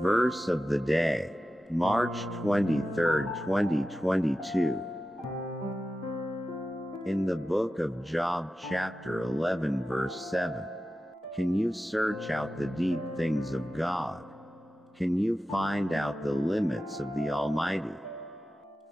Verse of the day, March 23, 2022. In the book of Job, chapter 11, verse 7. Can you search out the deep things of God? Can you find out the limits of the Almighty?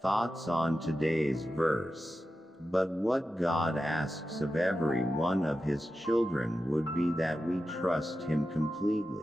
Thoughts on today's verse. But what God asks of every one of His children would be that we trust Him completely,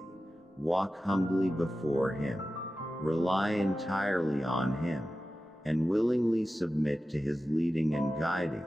walk humbly before Him, rely entirely on Him, and willingly submit to His leading and guiding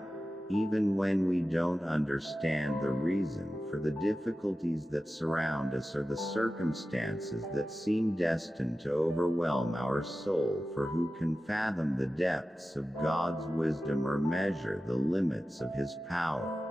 even when we don't understand the reason for the difficulties that surround us or the circumstances that seem destined to overwhelm our soul for who can fathom the depths of God's wisdom or measure the limits of His power.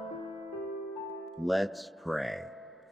Let's pray.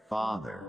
Father,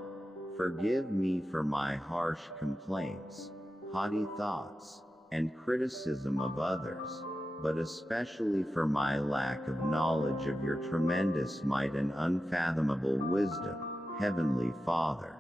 forgive me for my harsh complaints, haughty thoughts, and criticism of others but especially for my lack of knowledge of your tremendous might and unfathomable wisdom, Heavenly Father.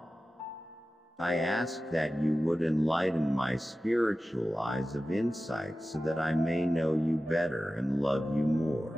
I ask that you would enlighten my spiritual eyes of insight so that I may know you better and love you more.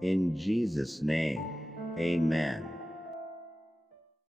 In Jesus' name, Amen.